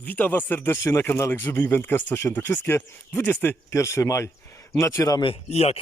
Witam Was serdecznie na kanale Grzyby i Wędkarstwo Świętokrzyskie. 21 maj. Nacieramy jak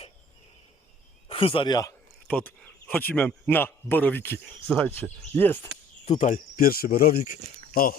huzaria pod Chocimem na borowiki. Słuchajcie, jest tutaj pierwszy borowik. O,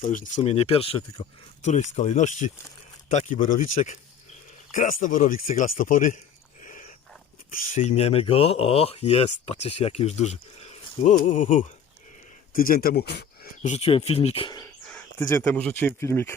to już w sumie nie pierwszy, tylko któryś z kolejności. Taki borowiczek. Krasnoborowik ceglastopory. Przyjmiemy go. O, jest. Patrzcie jaki już duży. Uuu. Tydzień temu rzuciłem filmik. Tydzień temu rzuciłem filmik.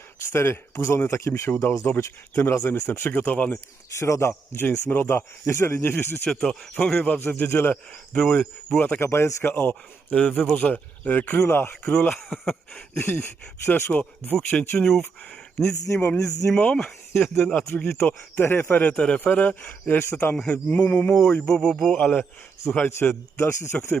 Cztery puzony takie mi się udało zdobyć. Tym razem jestem przygotowany. Środa, dzień smroda. Jeżeli nie wierzycie, to powiem wam, że w niedzielę były, była taka bajeczka o e, wyborze e, króla, króla i przeszło dwóch księciuniów. Nic z nimą, nic z nimą. Jeden, a drugi to terefere, terefere. Jeszcze tam mu, mu, mu i bu, bu, bu, ale słuchajcie, dalszy ciąg tej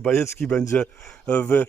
bajeczki będzie w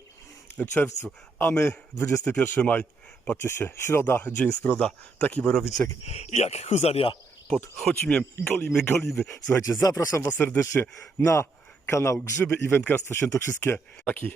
czerwcu, a my 21 maj. Patrzcie się, środa, dzień smroda, taki borowiczek jak huzaria pod Chocimiem. Golimy, golimy. Słuchajcie, zapraszam Was serdecznie na kanał Grzyby i Wędkarstwo Świętokrzyskie. Taki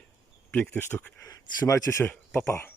piękny sztuk. Trzymajcie się, papa. Pa.